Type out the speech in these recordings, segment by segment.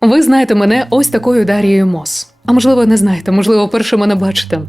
Ви знаєте мене ось такою Дарією Мос. А можливо, не знаєте, можливо, вперше мене бачите.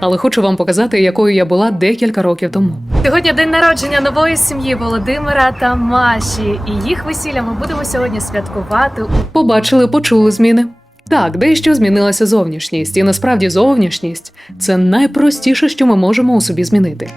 Але хочу вам показати, якою я була декілька років тому. Сьогодні день народження нової сім'ї Володимира та Маші. І їх весілля ми будемо сьогодні святкувати. Побачили, почули зміни. Так, дещо змінилася зовнішність, і насправді зовнішність це найпростіше, що ми можемо у собі змінити.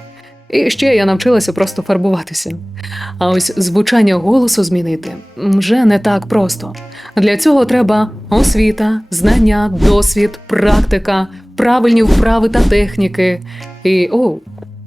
І ще я навчилася просто фарбуватися. А ось звучання голосу змінити вже не так просто. Для цього треба освіта, знання, досвід, практика, правильні вправи та техніки. І о,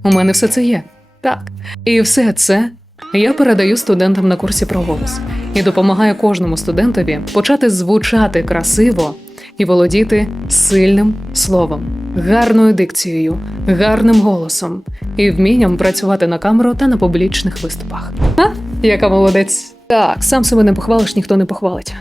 у мене все це є. Так. І все це я передаю студентам на курсі про голос і допомагаю кожному студентові почати звучати красиво і володіти сильним словом, гарною дикцією, гарним голосом і вмінням працювати на камеру та на публічних виступах. А? Яка молодець. Так, сам себе не похвалиш, ніхто не похвалить.